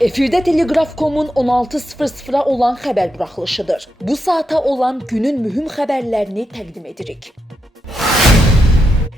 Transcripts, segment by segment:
Efirdə Telegraf.com-un 16.00-a olan xəbər buraxılışıdır. Bu saata olan günün mühüm xəbərlərini təqdim edirik.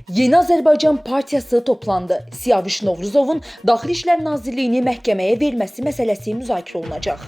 Yeni Azərbaycan Partiyası toplandı. Siyavuş Novruzovun Daxili İşlər Nazirliyini məhkəməyə verməsi məsələsi müzakirə olunacaq.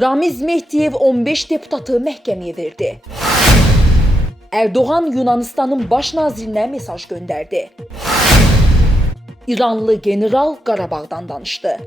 Ramiz Mehdiyev 15 deputatı məhkəməyə verdi. Erdoğan Yunanistanın baş nazirinə mesaj göndərdi. İranlı general Qarabağdan danışdı.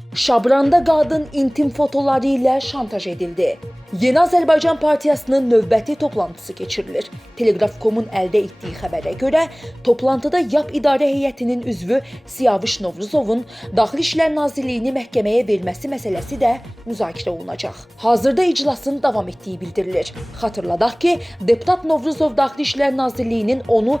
Şabranda qadın intim fotoları ilə şantaj edildi. Yeni Azərbaycan Partiyasının növbəti toplantısı keçirilir. Telegraf.com-un əldə etdiyi xəbərə görə toplantıda YAP İdarə Heyətinin üzvü Siyavuş Novruzovun Daxili İşlər Nazirliyini məhkəməyə verməsi məsələsi də müzakirə olunacaq. Hazırda iclasın davam etdiyi bildirilir. Xatırladaq ki, deputat Novruzov Daxili İşlər Nazirliyinin onu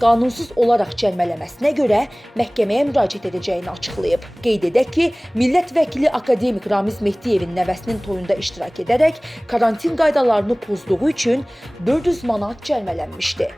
qanunsuz olaraq cərmələməsinə görə məhkəməyə müraciət edəcəyini açıqlayıb. Qeyd edək ki, millət vəkili akademik Ramiz Mehdiyevin nəvəsinin toyunda iştirak edərək karantin qaydalarını pozduğu üçün 400 manat cərmələnmişdi.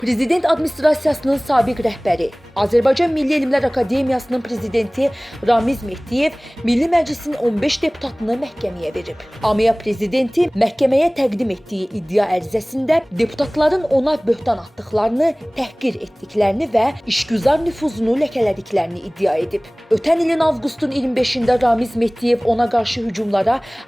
Prezident Administrasiyasının sabiq rəhbəri, Azərbaycan Milli Elmlər Akademiyasının prezidenti Ramiz Mehdiyev Milli Məclisin 15 deputatını məhkəməyə verib. AMIA prezidenti məhkəməyə təqdim etdiyi iddia ərizəsində deputatların ona böhtan atdıqlarını, təhqir etdiklərini və işgüzar nüfuzunu ləkələdiklərini iddia edib. Ötən ilin avqustun 25-də Ramiz Mehdiyev ona qarşı hücumlara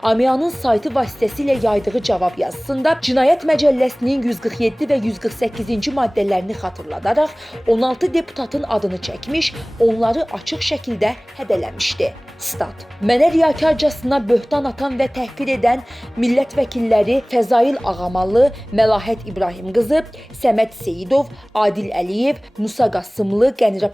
AMIA-nın saytı vasitəsilə yaydığı cavab yazısında Cinayət Məcəlləsinin 147 və 148-ci maddələrini xatırladaraq 16 deputatın adını çəkmiş, onları açıq şəkildə hədələmişdi. Stat. Mənə riyakarcasına böhtan atan və təhqir edən millət vəkilləri Fəzail Ağamallı, Məlahət İbrahim qızı, Səməd Seyidov, Adil Əliyev, Musa Qasımlı, Qənirə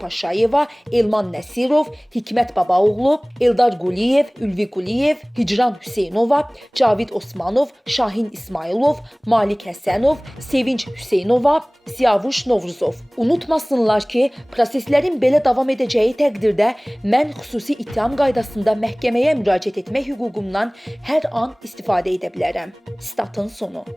Paşayeva, Elman Nəsirov, Hikmət Babaoğlu, Eldar Quliyev, Ülvi Quliyev, Hicran Hüseynova, Cavid Osmanov, Şahin İsmailov, Malik Həsənov, Sevinç Hüseynova, Siyavuş Novruzov. Unutmasınlar ki, proseslərin belə davam edəcəyi təqdirdə mən xüsusi ittiham qaydasında məhkəməyə müraciət etmək hüququmdan hər an istifadə edə bilərəm. Statın sonu.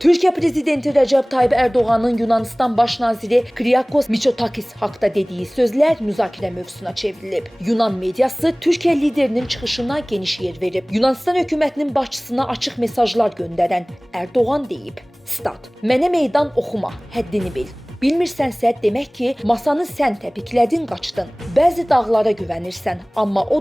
Türkiyə prezidenti Rəcəb Tayyib Ərdoğanın Yunanistan baş naziri Kyriakos Mitsotakis haqqında dediyi sözlər müzakirə mövzusuna çevrilib. Yunan mediası Türkiyə liderinin çıxışına geniş yer verib. Yunanistan hökumətinin başçısına açıq mesajlar göndərən Ərdoğan deyib: Stat. Mənə meydan oxuma, həddini bil. Bilmirsənsə demək ki, masanı sən təpiklədin, qaçdın. Bəzi dağlara güvənirsən, amma o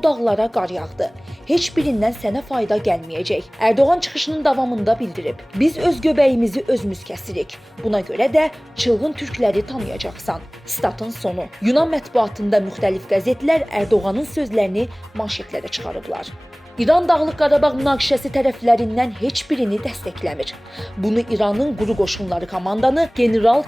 dağlara qar yağdı. Heç birindən sənə fayda gəlməyəcək. Ərdoğan çıxışının davamında bildirib: Biz öz göbəyimizi özümüz kəsirik. Buna görə də çılğın türkləri tanıyacaqsan. Statın sonu. Yunan mətbuatında müxtəlif qəzetlər Ərdoğanın sözlərini manşetlərə çıxarıblar. İran Dağlıq Qarabağ münaqişəsi tərəflərindən heç birini dəstəkləmir. Bunu İranın quru qoşunları komandanı general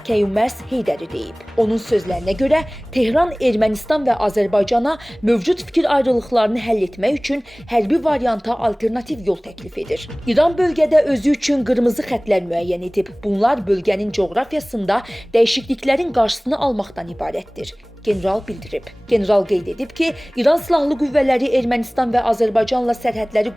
Keyumers Heydəri deyib. Onun sözlərinə görə Tehran Ermənistan və Azərbaycana mövcud fikir ayrılıqlarını həll etmək üçün hərbi varianta alternativ yol təklif edir. İran bölgədə özü üçün qırmızı xəttlər müəyyən edib. Bunlar bölgənin coğrafiyasında dəyişikliklərin qarşısını almaqdan ibarətdir general bildirib. General qeyd edib ki, İran silahlı qüvvələri Ermənistan və Azərbaycanla sərhədləri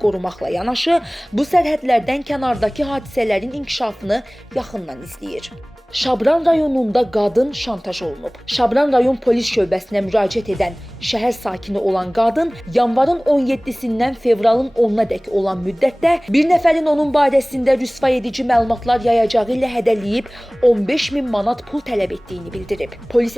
qorumaqla yanaşı, bu sərhədlərdən kənardakı hadisələrin inkişafını yaxından izləyir. Şabran rayonunda qadın şantaj olunub. Şabran rayon polis şöbəsinə müraciət edən şəhər sakini olan qadın yanvarın 17-sindən fevralın 10-na dək olan müddətdə bir nəfərin onun barəsində rüsva edici məlumatlar yayacağı ilə hədələyib 15 min manat pul tələb etdiyini bildirib. Polis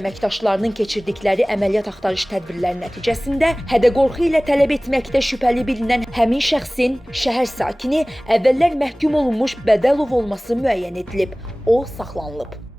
əməkdaşlarının keçirdikləri əməliyyat axtarış tədbirləri nəticəsində hədə-qorxu ilə tələb etməkdə şübhəli bilinən həmin şəxsin şəhər sakini əvvəllər məhkum olunmuş Bədəlov olması müəyyən edilib. O saxlanılıb.